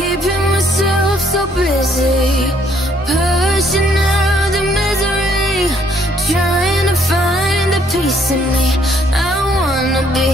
keeping myself so busy, pushing out the misery, trying to find the peace in me. I wanna be,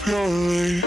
so purely.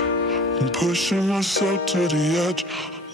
I'm pushing myself to the edge,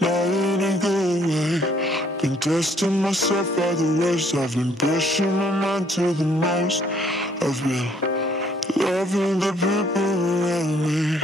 not in a good way. Been testing myself by the worst. I've been pushing my mind to the most. I've been loving the people around me,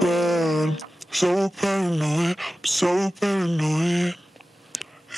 but I'm so paranoid, I'm so paranoid.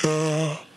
Yeah.